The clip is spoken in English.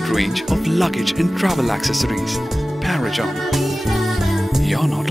wide range of luggage and travel accessories. Paragon. You're not.